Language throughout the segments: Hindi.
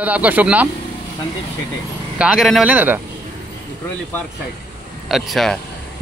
दादा आपका शुभ नाम? संदीप शेटे। कहाँ के रहने वाले हैं दादा? इकरोली पार्क साइड। अच्छा।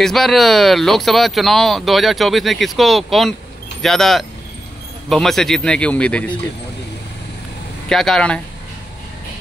इस बार लोकसभा चुनाव 2024 में किसको कौन ज़्यादा बहुमत से जीतने की उम्मीद है जिसकी? क्या कारण है?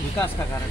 विकास का कारण।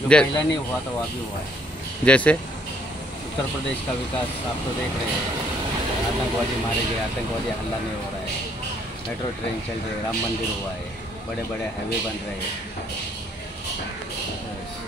जो पहले नहीं हुआ था वो अभी हुआ है। जैसे? उत्तर प्रदेश का विकास आप तो देख रहे हैं। आतंकवादी मारे गए आतंकवादी हल्ला नहीं हो रहा है। मेट्रो ट्रेन चल रही है राम मंदिर हुआ है। बड़े बड़े हाईवे बन रहे हैं।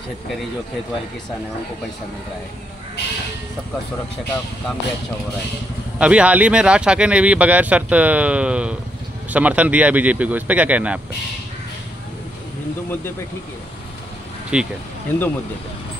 शेतकरी जो खेत वाले किसान हैं उनको पैसा मिल रहा है। सबका सुरक्षा का काम भी अच्छा हो रहा है। अभी हाल ही में राज ठाकरे ने भी बगैर शर्त समर्थन दिया है बीजेपी को। इस पर क्या कहना है आपका? हिंदू मुद्दे पे ठीक है। ठीक है। हिंदू मुद्दे पे।